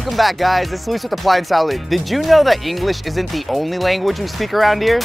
Welcome back, guys. It's Luis with Appliance Outlet. Did you know that English isn't the only language we speak around here?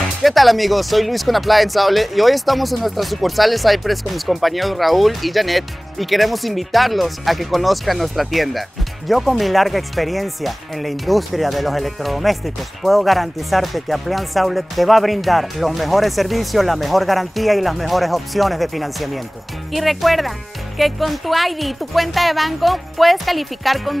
¿Qué tal amigos? Soy Luis con Appliance Outlet y hoy estamos en nuestras sucursales Cypress con mis compañeros Raúl y Janet y queremos invitarlos a que conozcan nuestra tienda. Yo con mi larga experiencia en la industria de los electrodomésticos puedo garantizarte que Appliance Outlet te va a brindar los mejores servicios, la mejor garantía y las mejores opciones de financiamiento. Y recuerda que con tu ID y tu cuenta de banco puedes calificar con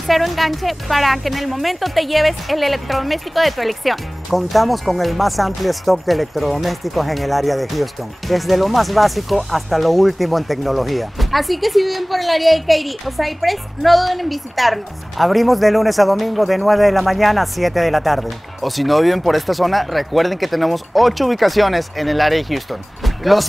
cero enganche para que en el momento te lleves el electrodoméstico de tu elección. Contamos con el más amplio stock de electrodomésticos en el área de Houston, desde lo más básico hasta lo último en tecnología. Así que si viven por el área de Katy o Cypress, no duden en visitarnos. Abrimos de lunes a domingo de 9 de la mañana a 7 de la tarde. O si no viven por esta zona, recuerden que tenemos 8 ubicaciones en el área de Houston. ¡Los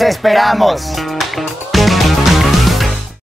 esperamos!